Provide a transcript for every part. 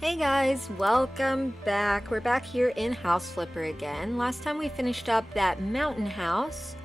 Hey guys, welcome back. We're back here in House Flipper again. Last time we finished up that mountain house.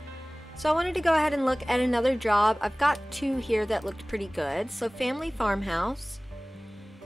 So I wanted to go ahead and look at another job. I've got two here that looked pretty good. So family farmhouse.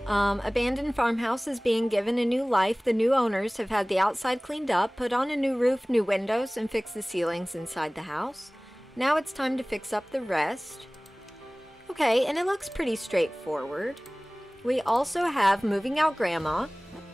Um, abandoned farmhouse is being given a new life. The new owners have had the outside cleaned up, put on a new roof, new windows, and fixed the ceilings inside the house. Now it's time to fix up the rest. Okay, and it looks pretty straightforward. We also have moving out Grandma.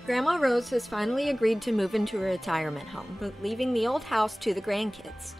Grandma Rose has finally agreed to move into a retirement home, but leaving the old house to the grandkids.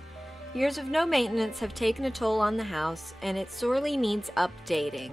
Years of no maintenance have taken a toll on the house, and it sorely needs updating.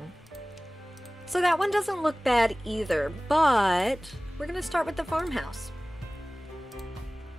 So that one doesn't look bad either, but we're going to start with the farmhouse.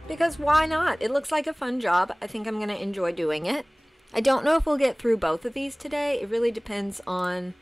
Because why not? It looks like a fun job. I think I'm going to enjoy doing it. I don't know if we'll get through both of these today. It really depends on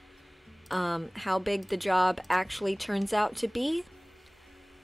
um, how big the job actually turns out to be.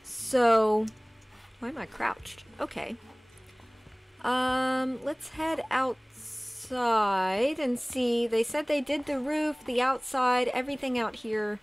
So, why am I crouched? Okay. Um, let's head outside and see. They said they did the roof, the outside, everything out here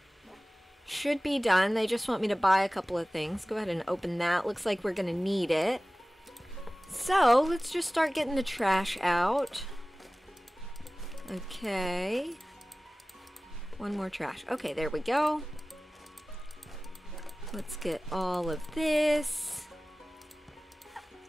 should be done. They just want me to buy a couple of things. Go ahead and open that. Looks like we're going to need it. So, let's just start getting the trash out. Okay. One more trash. Okay, there we go. Let's get all of this.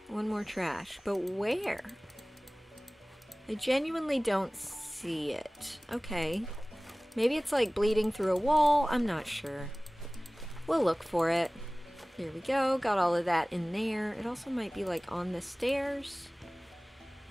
One more trash. But where? I genuinely don't see it. Okay. Maybe it's like bleeding through a wall. I'm not sure. We'll look for it. Here we go. Got all of that in there. It also might be like on the stairs.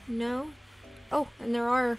No? Oh, and there are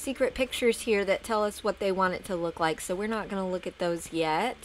secret pictures here that tell us what they want it to look like, so we're not going to look at those yet.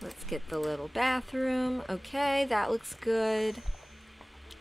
Let's get the little bathroom. Okay, that looks good.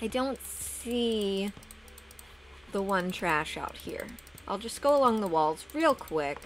I don't see the one trash out here. I'll just go along the walls real quick.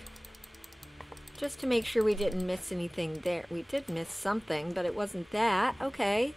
Just to make sure we didn't miss anything there. We did miss something, but it wasn't that. Okay.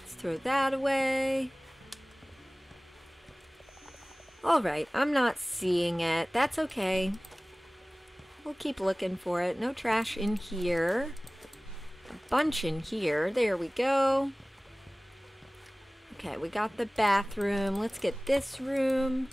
Let's throw that away. Alright, I'm not seeing it. That's okay. We'll keep looking for it. No trash in here. A bunch in here. There we go. Okay, we got the bathroom. Let's get this room.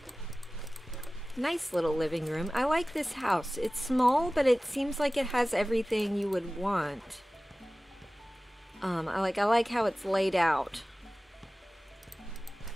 Nice little living room. I like this house. It's small, but it seems like it has everything you would want. Um, I like I like how it's laid out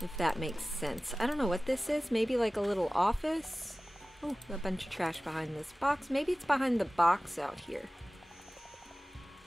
if that makes sense. I don't know what this is. Maybe like a little office? Oh, a bunch of trash behind this box. Maybe it's behind the box out here.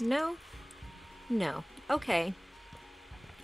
No? No. Okay.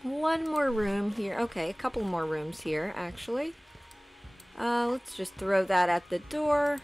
One more room here. Okay, a couple more rooms here, actually. Uh, let's just throw that at the door.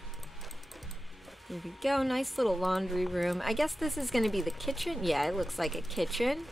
Here we go. Nice little laundry room. I guess this is going to be the kitchen. Yeah, it looks like a kitchen.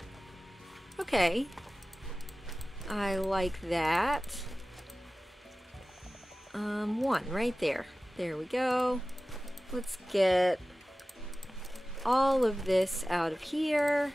Okay. I like that. Um, one right there. There we go. Let's get all of this out of here.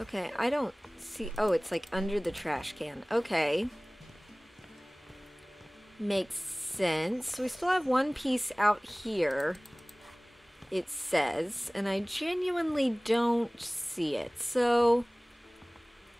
Okay, I don't see... Oh, it's like under the trash can. Okay. Makes sense. We still have one piece out here, it says, and I genuinely don't see it. So,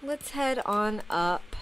Let's head on up.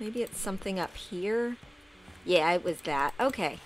Maybe it's something up here. Yeah, it was that. Okay.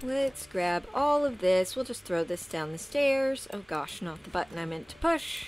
Let's grab all of this. We'll just throw this down the stairs. Oh gosh, not the button I meant to push.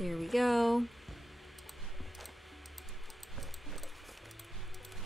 There we go.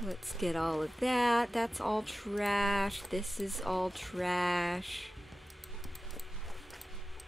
Let's get all of that. That's all trash. This is all trash.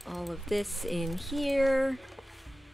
All of this in here.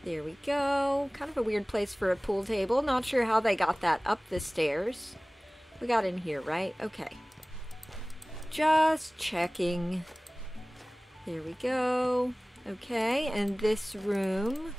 There we go. Kind of a weird place for a pool table. Not sure how they got that up the stairs. We got in here, right? Okay. Just checking. There we go. Okay, and this room.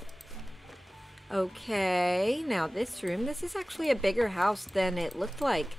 Okay, now this room. This is actually a bigger house than it looked like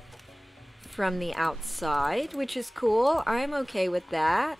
from the outside, which is cool. I'm okay with that.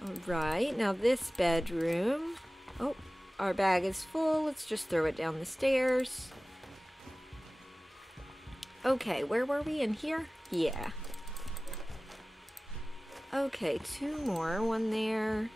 Alright, now this bedroom. Our bag is full. Let's just throw it down the stairs. Okay, where were we? In here? Yeah. Okay, two more. One there.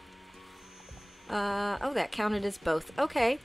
Uh, oh, that counted as both. Okay.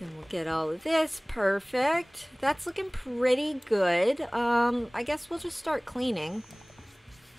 And we'll get all of this. Perfect. That's looking pretty good. Um, I guess we'll just start cleaning.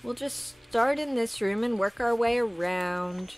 We'll just start in this room and work our way around.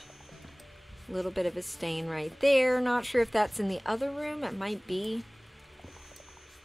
A little bit of a stain right there. Not sure if that's in the other room. It might be.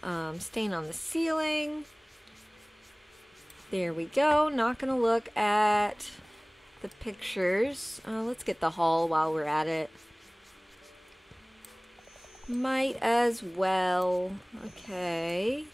Um, stain on the ceiling. There we go. Not going to look at the pictures. Uh, let's get the hall while we're at it. Might as well. Okay.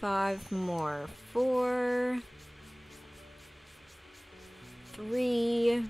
Five more. Four. Three.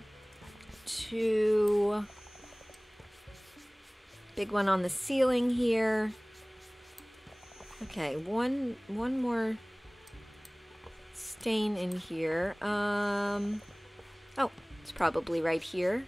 Two. Big one on the ceiling here. Okay, one one more stain in here. Um Oh, it's probably right here.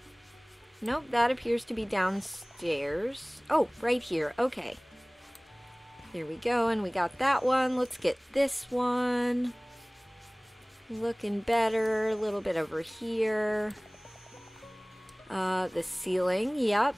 Nope, that appears to be downstairs. Oh, right here. Okay. There we go, and we got that one. Let's get this one. Looking better. A little bit over here. Uh, the ceiling. Yep.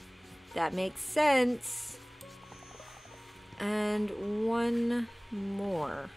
That makes sense. And one more.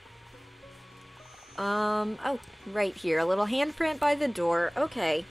Um, oh, right here. A little handprint by the door. Okay.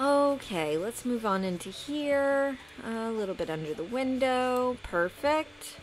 Okay, let's move on into here. A little bit under the window. Perfect.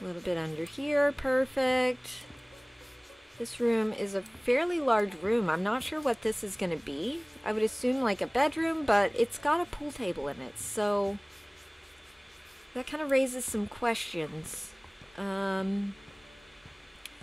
A little bit under here. Perfect. This room is a fairly large room. I'm not sure what this is going to be. I would assume like a bedroom, but it's got a pool table in it, so that kind of raises some questions. Um,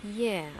yeah.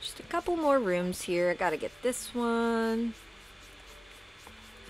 Just a couple more rooms here. I gotta get this one.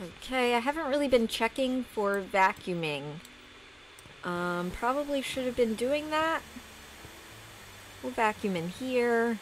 Okay, I haven't really been checking for vacuuming. Um, probably should have been doing that. We'll vacuum in here.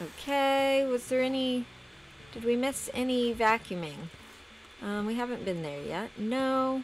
Okay, was there any... Did we miss any vacuuming? Um, we haven't been there yet. No.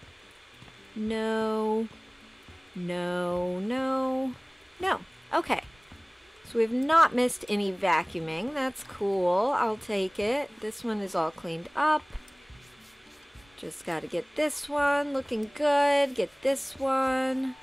No. No. No. No. Okay. So we've not missed any vacuuming. That's cool. I'll take it. This one is all cleaned up. Just got to get this one looking good. Get this one.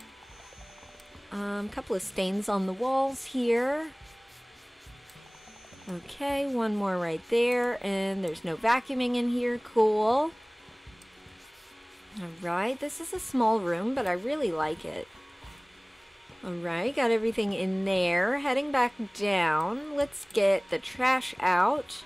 A um, couple of stains on the walls here. Okay, one more right there. And there's no vacuuming in here. Cool. Alright, this is a small room, but I really like it. Alright, got everything in there. Heading back down. Let's get the trash out.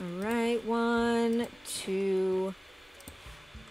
Alright, one, two,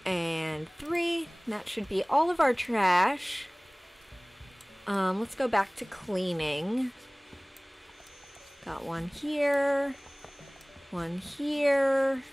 and three. That should be all of our trash. Um, let's go back to cleaning. Got one here, one here,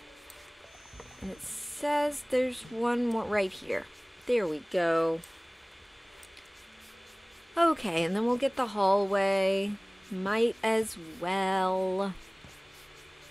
and it says there's one more right here. There we go. Okay, and then we'll get the hallway. Might as well.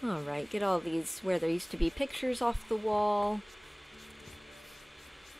Alright, get all these where there used to be pictures off the wall.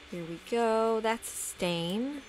Here we go. That's a stain.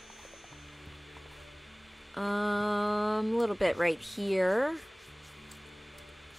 Um, a little bit right here.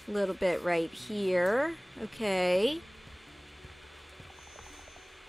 A little bit right here. Okay.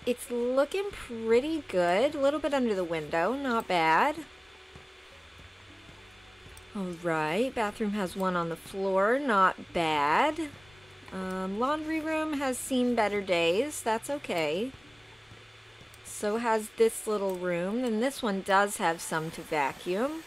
It's looking pretty good. A little bit under the window, not bad. Alright, bathroom has one on the floor, not bad. Um, laundry room has seen better days, that's okay. So has this little room, and this one does have some to vacuum.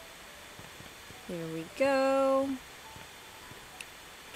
There we go.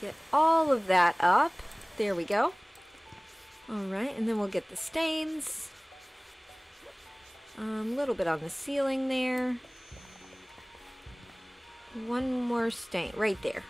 Get all of that up. There we go. Alright, and then we'll get the stains. A um, little bit on the ceiling there. One more stain, right there.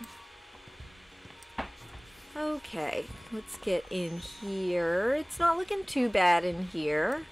Okay, let's get in here. It's not looking too bad in here.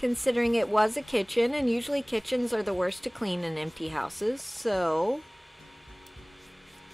Considering it was a kitchen, and usually kitchens are the worst to clean in empty houses, so...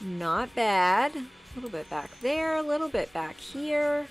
Not bad. A little bit back there, a little bit back here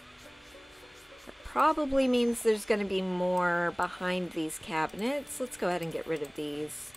That probably means there's going to be more behind these cabinets. Let's go ahead and get rid of these.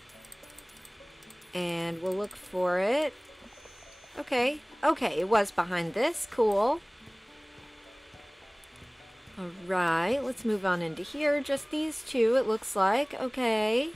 And we'll look for it. Okay, okay, it was behind this. Cool. Alright, let's move on into here. Just these two, it looks like. Okay.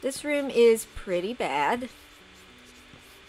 This room is pretty bad.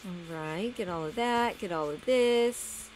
Alright, get all of that, get all of this.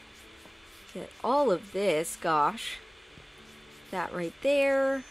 Get all of this, gosh. That right there.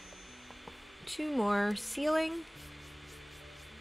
Two more. Ceiling.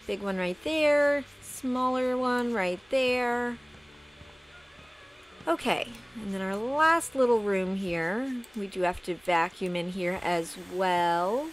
Big one right there. Smaller one right there. Okay, and then our last little room here. We do have to vacuum in here as well.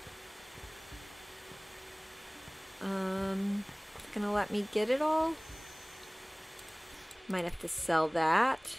Um, gonna let me get it all? Might have to sell that.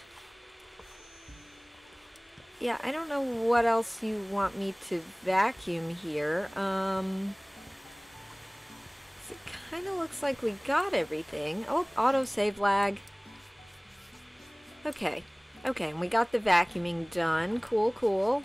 Yeah, I don't know what else you want me to vacuum here. Um, it kind of looks like we got everything. Oh, autosave lag. Okay. Okay, and we got the vacuuming done. Cool, cool.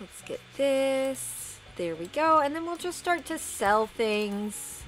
Let's get this. There we go. And then we'll just start to sell things.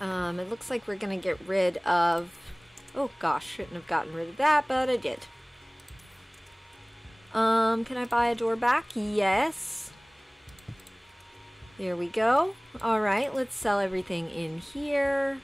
Um, it looks like we're going to get rid of... Oh gosh, shouldn't have gotten rid of that, but I did. Um, can I buy a door back? Yes. There we go. Alright, let's sell everything in here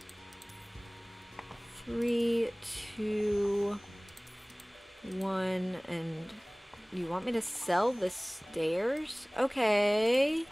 three, two, one, and you want me to sell the stairs? Okay.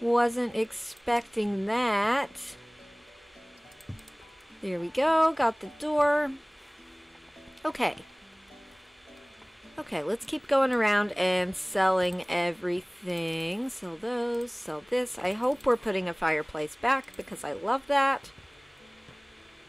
Wasn't expecting that. There we go, got the door. Okay. Okay, let's keep going around and selling everything. Sell those, sell this. I hope we're putting a fireplace back because I love that.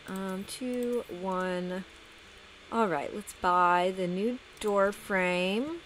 Um, two, one. All right, let's buy the new door frame.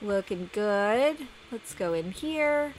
Looking good. Let's go in here.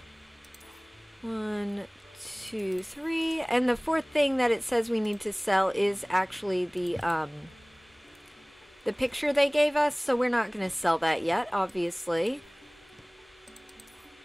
One, two, three. And the fourth thing that it says we need to sell is actually the, um, the picture they gave us. So we're not going to sell that yet, obviously.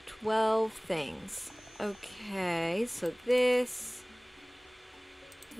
12 things. Okay, so this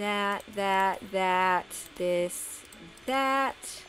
that, that, that, this, that.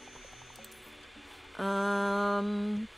Um,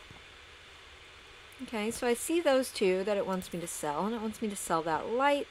okay, so I see those two that it wants me to sell, and it wants me to sell that light.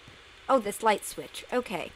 Oh, this light switch. Okay.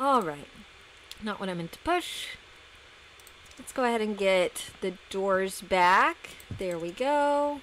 Alright. Not what I meant to push. Let's go ahead and get the doors back. There we go.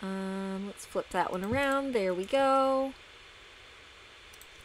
Um, let's flip that one around. There we go.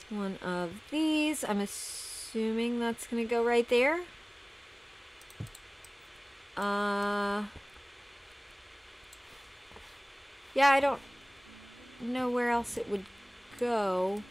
One of these. I'm assuming that's going to go right there. Uh, yeah, I don't know where else it would go.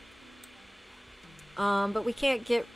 Um, but we can't get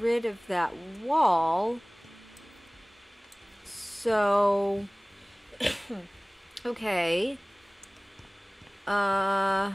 rid of that wall. So, okay. Uh,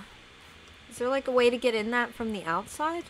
is there like a way to get in that from the outside?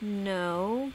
No.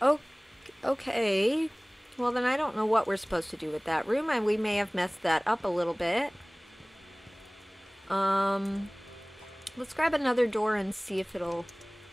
Oh, okay. Well, then I don't know what we're supposed to do with that room, and we may have messed that up a little bit. Um, let's grab another door and see if it'll...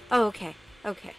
Oh, okay, okay.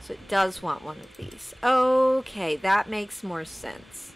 So it does want one of these. Okay, that makes more sense.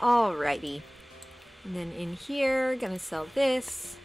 Alrighty. And then in here, gonna sell this.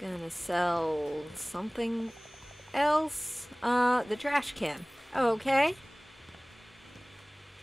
Gonna sell something else. Uh, the trash can. Okay.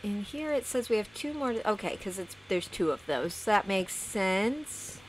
In here it says we have two more. Okay, because it's there's two of those. So that makes sense.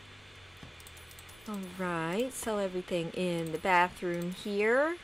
Alright, sell everything in the bathroom here.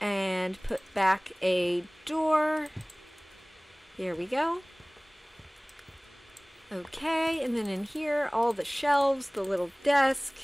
And put back a door. There we go. Okay, and then in here, all the shelves, the little desk.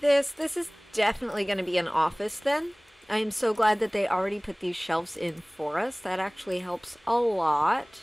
This, this is definitely going to be an office then. I am so glad that they already put these shelves in for us. That actually helps a lot.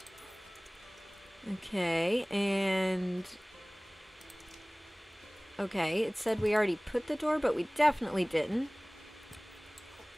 Okay, and... Okay, it said we already put the door, but we definitely didn't.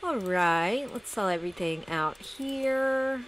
Alright, let's sell everything out here.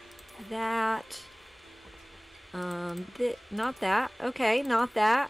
That. Um, th not that. Okay, not that.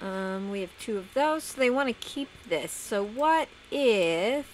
Um, we have two of those, so they want to keep this. So what if...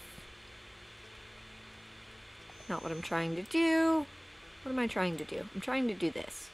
Not what I'm trying to do. What am I trying to do? I'm trying to do this.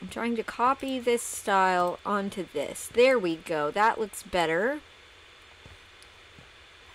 I'm trying to copy this style onto this. There we go. That looks better.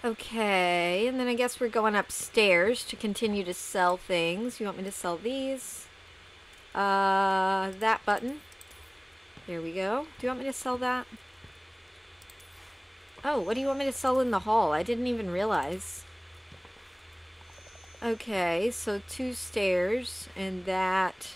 Okay, and then I guess we're going upstairs to continue to sell things. You want me to sell these? Uh, that button. There we go. Do you want me to sell that? Oh, what do you want me to sell in the hall? I didn't even realize. Okay, so two stairs and that.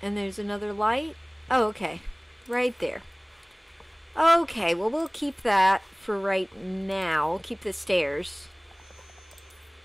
And there's another light. Oh, okay. Right there. Okay, well, we'll keep that for right now. Keep the stairs.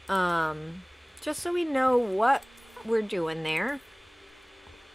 Um, just so we know what we're doing there.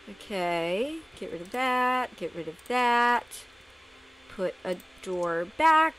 Okay, get rid of that, get rid of that. Put a door back.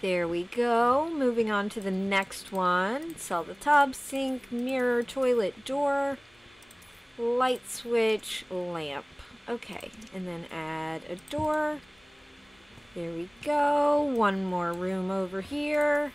There we go. Moving on to the next one. Sell the tub, sink, mirror, toilet, door, light switch, lamp. Okay, and then add a door. There we go. One more room over here.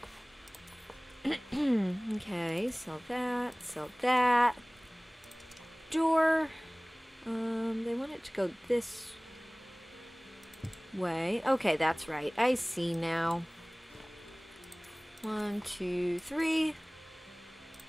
okay, sell that, sell that. Door. Um, they want it to go this way. Okay, that's right. I see now. One, two, three.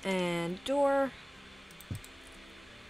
And door.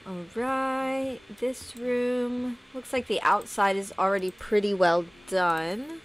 Alright, this room looks like the outside is already pretty well done.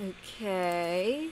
Okay.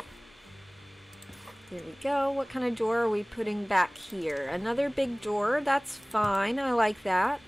There we go. What kind of door are we putting back here? Another big door. That's fine. I like that.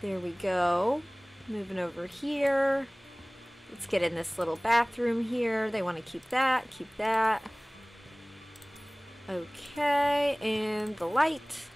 There we go. Moving over here. Let's get in this little bathroom here. They want to keep that, keep that. Okay, and the light.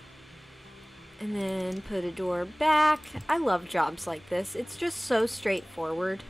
And then put a door back. I love jobs like this. It's just so straightforward.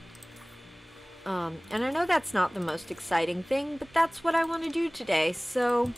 Um, and I know that's not the most exciting thing, but that's what I want to do today. So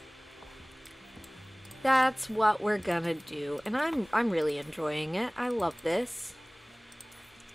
that's what we're gonna do. And I'm I'm really enjoying it. I love this.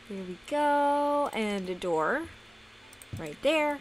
Here we go. And a door. Right there.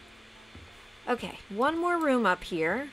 Okay, one more room up here.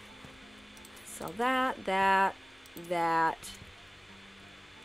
Sell that, that, that.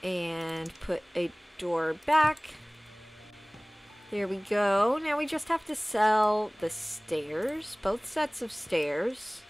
And put a door back. There we go. Now we just have to sell the stairs. Both sets of stairs.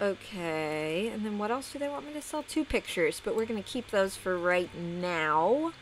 Okay, and then what else do they want me to sell? Two pictures, but we're going to keep those for right now.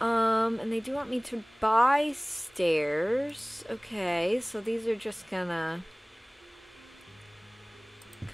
Um, and they do want me to buy stairs. Okay, so these are just gonna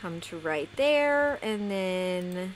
come to right there, and then...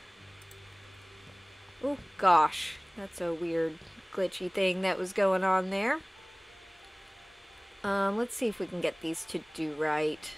Oh, gosh. That's a weird, glitchy thing that was going on there. Um, let's see if we can get these to do right.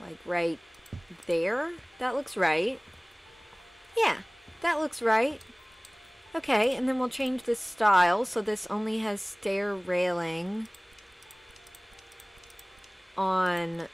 Like, right there? That looks right. Yeah, that looks right. Okay, and then we'll change the style so this only has stair railing on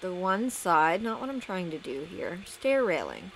the one side. Not what I'm trying to do here. Stair railing.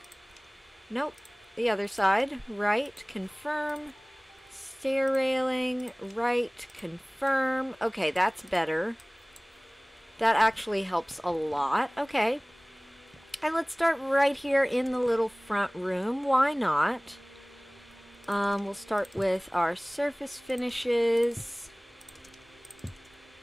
Nope. The other side. Right. Confirm. Stair railing. Right. Confirm. Okay, that's better. That actually helps a lot. Okay. And let's start right here in the little front room. Why not? Um, we'll start with our surface finishes.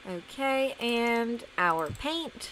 Okay, and our paint.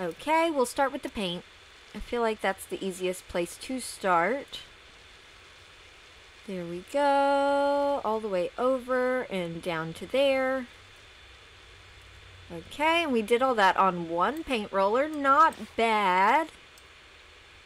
Okay, we'll start with the paint. I feel like that's the easiest place to start. There we go. All the way over and down to there. Okay, and we did all that on one paint roller. Not bad.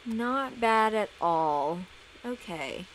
Not bad at all. Okay.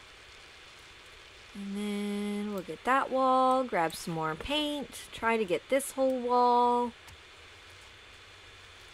And then we'll get that wall, grab some more paint, try to get this whole wall.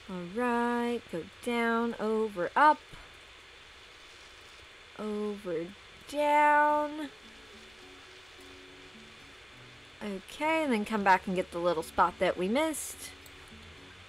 Alright, go down, over, up. over down. Okay, and then come back and get the little spot that we missed.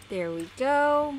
There we go.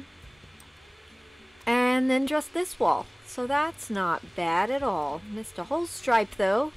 And then just this wall. So that's not bad at all. Missed a whole stripe though.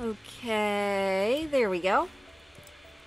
Okay, there we go.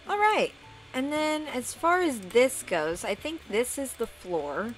Alright, and then as far as this goes, I think this is the floor.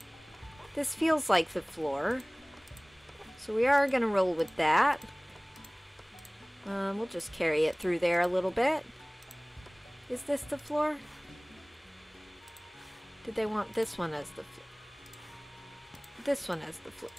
This feels like the floor. So we are going to roll with that. Um, we'll just carry it through there a little bit. Is this the floor? Did they want this one as the floor? This one as the floor.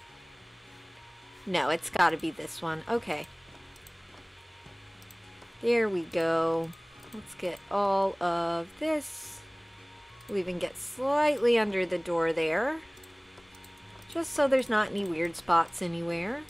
No, it's got to be this one. Okay. There we go. Let's get all of this. We'll even get slightly under the door there. Just so there's not any weird spots anywhere.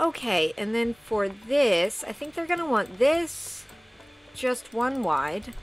Okay, and then for this, I think they're going to want this just one wide.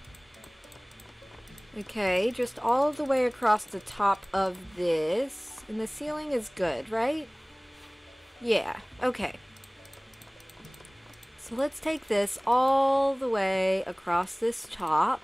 Okay, just all the way across the top of this. And the ceiling is good, right? Yeah, okay. So let's take this all the way across this top.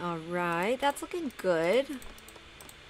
Alright, that's looking good.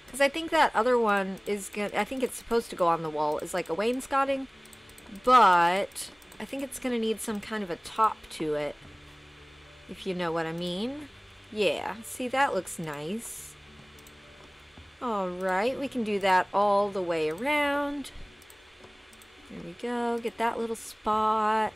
Because I think that other one is going to, I think it's supposed to go on the wall is like a wainscoting. But I think it's going to need some kind of a top to it. If you know what I mean. Yeah, see that looks nice. Alright, we can do that all the way around. There we go. Get that little spot.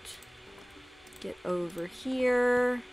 Get over here.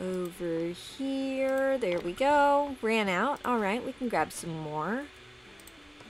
Over here. There we go. Ran out. Alright, we can grab some more.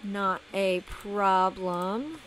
Not a problem.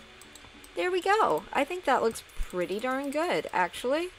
There we go. I think that looks pretty darn good, actually.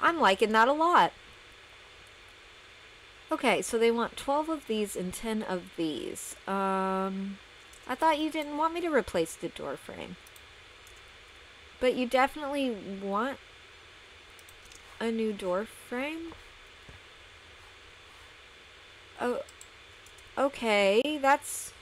I'm liking that a lot. Okay, so they want 12 of these and 10 of these. Um, I thought you didn't want me to replace the door frame. But you definitely want a new door frame? Oh, okay, that's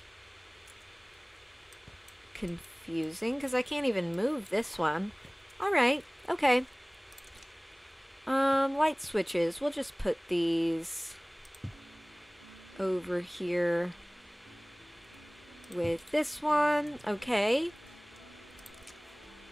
confusing because I can't even move this one. Alright, okay. Um, light switches. We'll just put these over here with this one. Okay.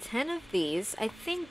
Ten of these. I think...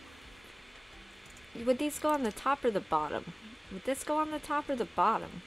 Would these go on the top or the bottom? Would this go on the top or the bottom?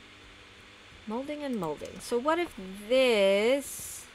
Molding and molding. So what if this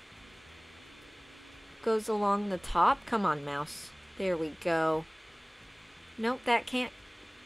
goes along the top? Come on, mouse. There we go. Nope, that can't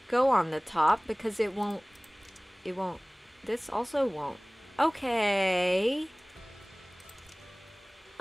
go on the top because it won't... It won't... This also won't. Okay.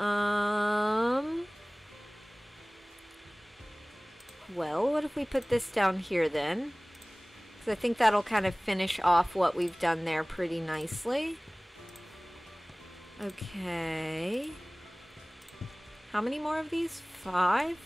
Um... Well, what if we put this down here then? Because I think that'll kind of finish off what we've done there pretty nicely. Okay. How many more of these? Five?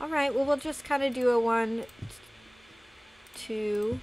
Alright, well we'll just kind of do a one, two,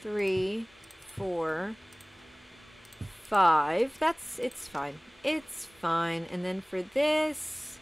three, four, five. That's, it's fine. It's fine. And then for this...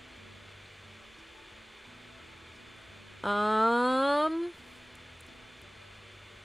Um...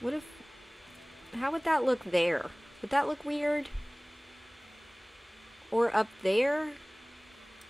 What if... How would that look there? Would that look weird? Or up there?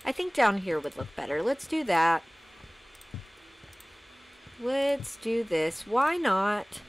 I think down here would look better. Let's do that. Let's do this. Why not?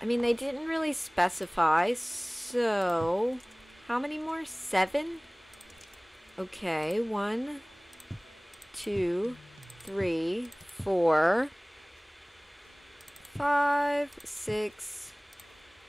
I mean, they didn't really specify, so... How many more? Seven? Okay, one, two, three, four, five, six,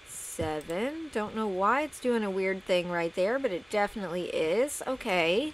seven. Don't know why it's doing a weird thing right there, but it definitely is. Okay.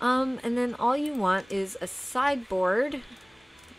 Um, and then all you want is a sideboard.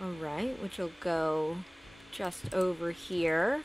Alright, which will go just over here.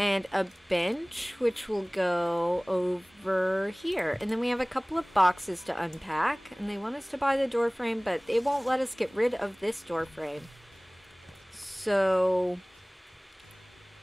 And a bench, which will go over here. And then we have a couple of boxes to unpack. And they want us to buy the door frame, but they won't let us get rid of this door frame. So,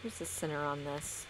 where's the center on this?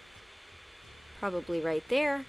Probably right there.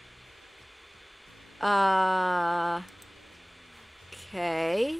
Uh, okay.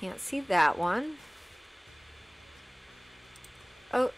Can't see that one. Oh,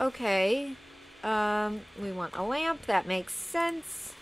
okay. Um, we want a lamp. That makes sense.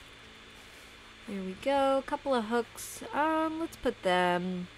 There we go. A couple of hooks. Um, let's put them...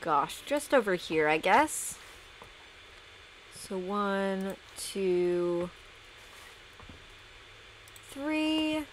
Gosh, just over here, I guess. So one, two, three,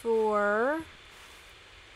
four,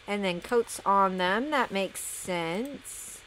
and then coats on them. That makes sense.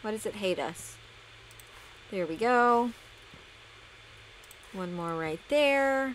Why does it hate us? There we go. One more right there.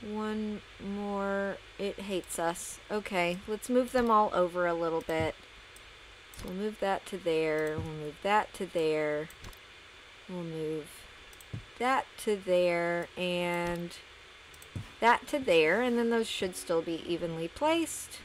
One more. It hates us. Okay, let's move them all over a little bit. So we'll move that to there. We'll move that to there. We'll move that to there and that to there. And then those should still be evenly placed.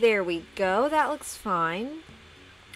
There we go. That looks fine.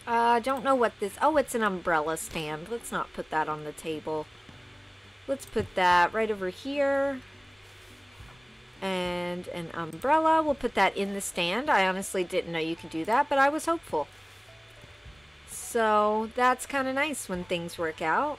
I uh, don't know what this... Oh, it's an umbrella stand. Let's not put that on the table. Let's put that right over here and an umbrella. We'll put that in the stand. I honestly didn't know you could do that, but I was hopeful. So that's kind of nice when things work out.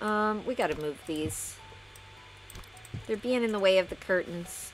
Um, we got to move these. They're being in the way of the curtains.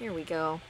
Here we go.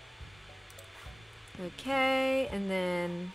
Okay, and then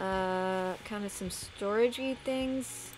uh, kind of some storagey things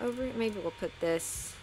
over. Maybe we'll put this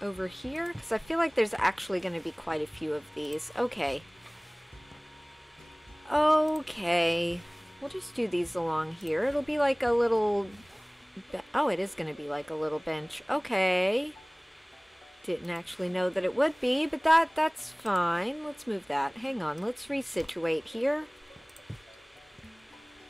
over here? Because I feel like there's actually going to be quite a few of these. Okay. Okay. We'll just do these along here. It'll be like a little... Oh, it is going to be like a little bench. Okay. Didn't actually know that it would be, but that that's fine. Let's move that. Hang on. Let's resituate here.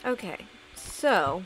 Okay. So,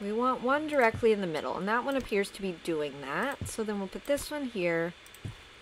we want one directly in the middle, and that one appears to be doing that. So then we'll put this one here,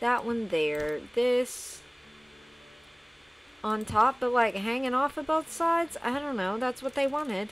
that one there, this on top, but like hanging off of both sides? I don't know, that's what they wanted.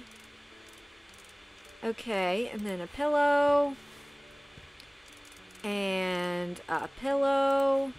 Okay, and then a pillow, and a pillow,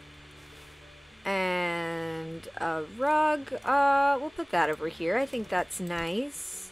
and a rug. Uh, we'll put that over here. I think that's nice.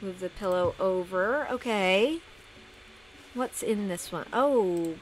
Move the pillow over. Okay. What's in this one? Oh,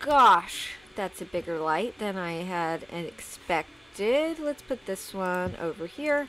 gosh. That's a bigger light than I had expected. Let's put this one over here.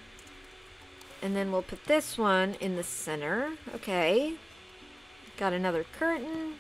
And then we'll put this one in the center. Okay. Got another curtain.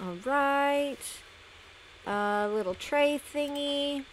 Alright. A little tray thingy.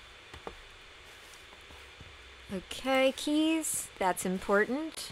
Okay, keys. That's important.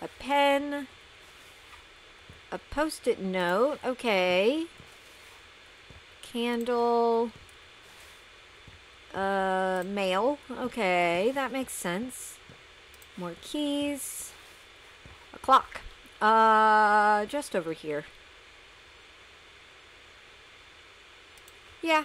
A pen. A post-it note. Okay. Candle. Uh, mail. Okay, that makes sense. More keys. A clock. Uh, just over here. Yeah,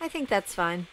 I think that's fine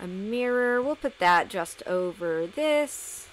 a mirror. We'll put that just over this.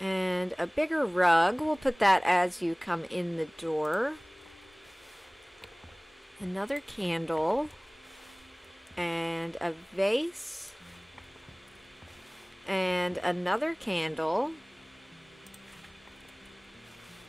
And a bigger rug. We'll put that as you come in the door. Another candle. And a vase. And another candle.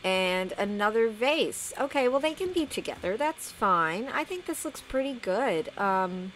And another vase. Okay, well they can be together. That's fine. I think this looks pretty good. Um...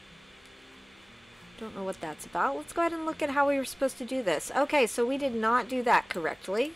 Don't know what that's about. Let's go ahead and look at how we were supposed to do this. Okay, so we did not do that correctly.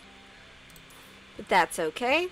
But that's okay.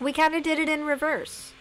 We kind of did it in reverse.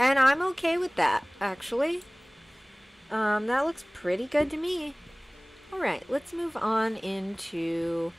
And I'm okay with that, actually. Um, that looks pretty good to me. Alright, let's move on into...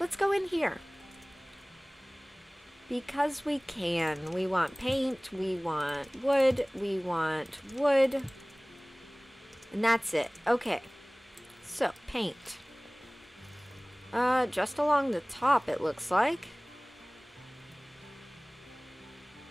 Let's go in here. Because we can. We want paint, we want wood, we want wood. And that's it. Okay. So, paint. Uh, just along the top, it looks like.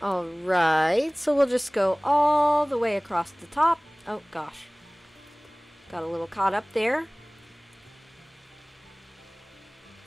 Alright, so we'll just go all the way across the top. Oh, gosh. Got a little caught up there.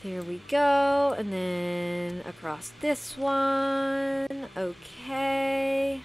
There we go. And then across this one. Okay.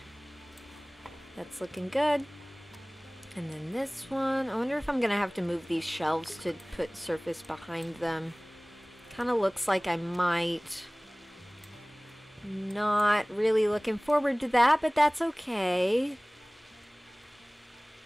That's looking good. And then this one. I wonder if I'm going to have to move these shelves to put surface behind them. Kind of looks like I might. Not really looking forward to that, but that's okay.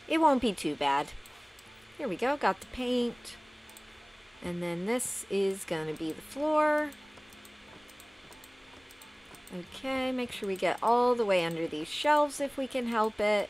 It won't be too bad. Here we go, got the paint. And then this is going to be the floor. Okay, make sure we get all the way under these shelves if we can help it.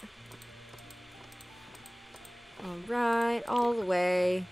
Alright, all the way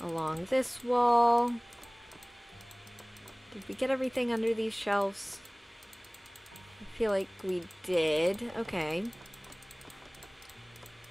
along this wall. Did we get everything under these shelves? I feel like we did. Okay.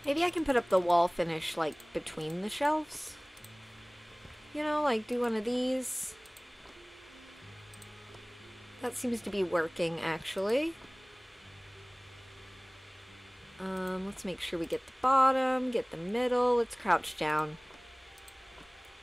Maybe I can put up the wall finish, like, between the shelves? You know, like, do one of these. That seems to be working, actually. Um, let's make sure we get the bottom, get the middle. Let's crouch down.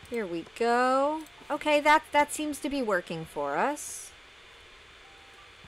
Here we go. Okay, that, that seems to be working for us.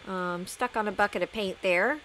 Um, stuck on a bucket of paint there.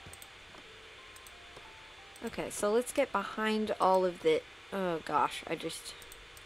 Okay, so let's get behind all of the... Oh gosh, I just...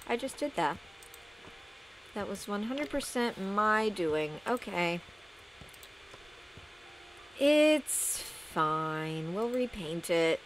I just did that. That was 100% my doing. Okay. It's fine. We'll repaint it.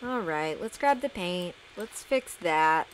Alright, let's grab the paint. Let's fix that.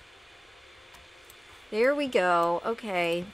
There we go. Okay.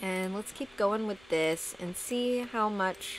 And let's keep going with this and see how much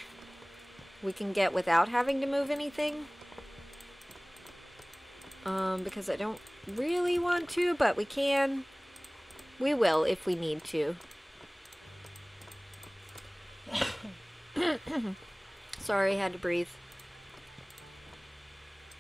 we can get without having to move anything. Um, because I don't really want to, but we can. We will if we need to. Sorry, had to breathe.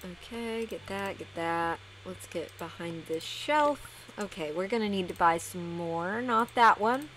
Okay, get that, get that. Let's get behind this shelf. Okay, we're going to need to buy some more. Not that one.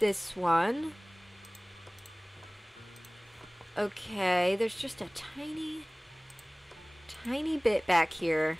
This one. Okay, there's just a tiny, tiny bit back here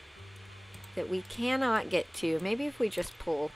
that we cannot get to. Maybe if we just pull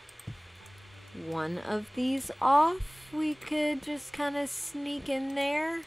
one of these off, we could just kind of sneak in there.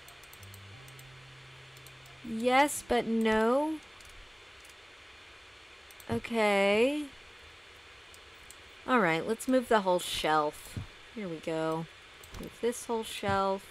Yes, but no. Okay. Alright, let's move the whole shelf. Here we go. Move this whole shelf.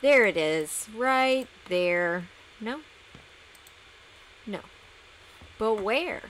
There it is. Right there. No? No. But where?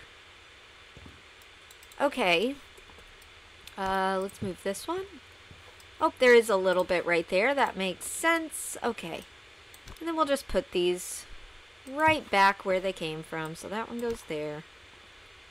Okay. Uh, let's move this one. Oh, there is a little bit right there. That makes sense. Okay. And then we'll just put these right back where they came from. So that one goes there.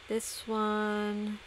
This one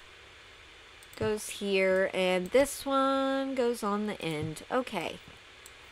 goes here, and this one goes on the end. Okay.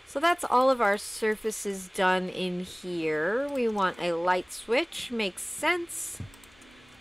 So that's all of our surfaces done in here. We want a light switch. Makes sense.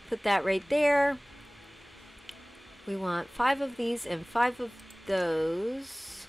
Put that right there. We want five of these and five of those.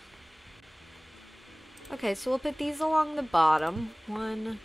Okay, so we'll put these along the bottom. One.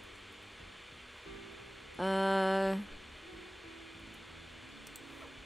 Uh.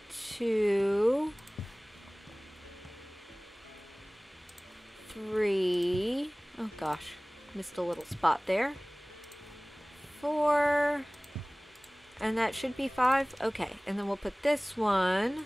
Two. three. Oh gosh, missed a little spot there. Four. And that should be five. Okay, and then we'll put this one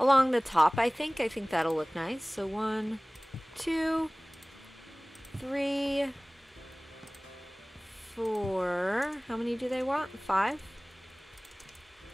along the top, I think. I think that'll look nice. So one, two, three, four. How many do they want? Five?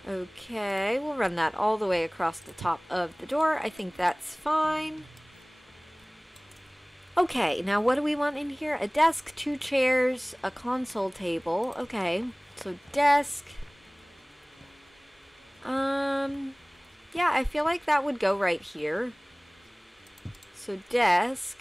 Okay, we'll run that all the way across the top of the door. I think that's fine. Okay, now what do we want in here? A desk, two chairs, a console table. Okay, so desk. Um, yeah, I feel like that would go right here. So desk,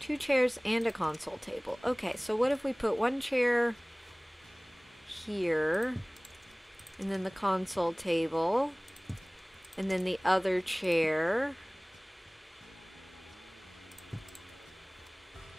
two chairs, and a console table. Okay, so what if we put one chair here, and then the console table, and then the other chair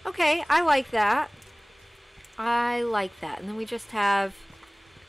Okay, I like that. I like that. And then we just have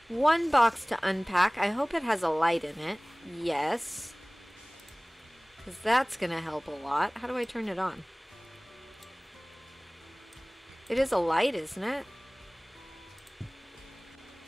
one box to unpack. I hope it has a light in it. Yes. Because that's going to help a lot. How do I turn it on? It is a light, isn't it?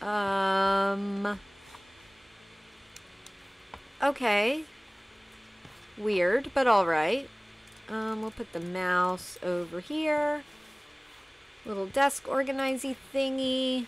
Um... Okay. Weird, but alright. Um, we'll put the mouse over here. Little desk organizy thingy.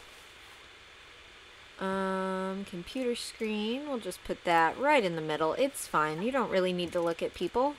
Um, computer screen. We'll just put that right in the middle. It's fine. You don't really need to look at people.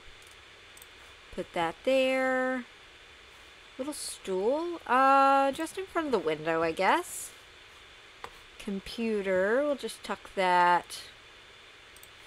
Put that there. Little stool. Uh, just in front of the window, I guess. Computer. We'll just tuck that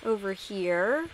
over here.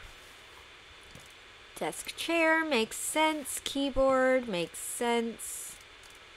Desk chair makes sense. Keyboard makes sense.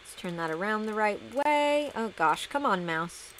Let's turn that around the right way. Oh gosh, come on, mouse.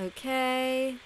Okay.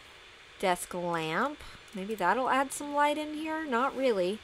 Desk lamp. Maybe that'll add some light in here. Not really.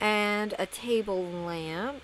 And a table lamp.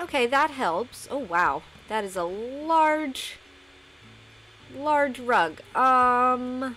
Okay, that helps. Oh, wow. That is a large large rug. Um,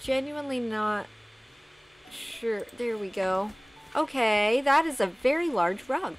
genuinely not sure. There we go. Okay, that is a very large rug.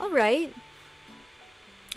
All right.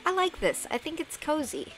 I like this. I think it's cozy.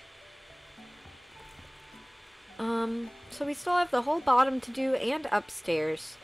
Um, so we still have the whole bottom to do and upstairs.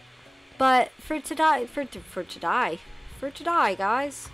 But for today, for, for today, for today, guys.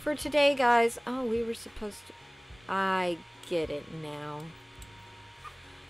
For today, guys. Oh, we were supposed to... I get it now.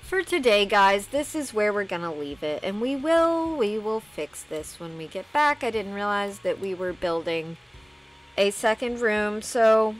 For today, guys, this is where we're going to leave it. And we will, we will fix this when we get back. I didn't realize that we were building a second room, so...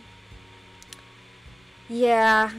Yeah,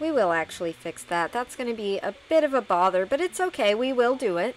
we will actually fix that. That's going to be a bit of a bother, but it's okay. We will do it.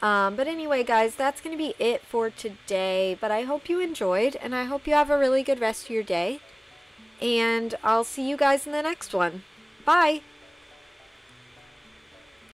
Um, but anyway, guys, that's going to be it for today. But I hope you enjoyed, and I hope you have a really good rest of your day. And I'll see you guys in the next one. Bye!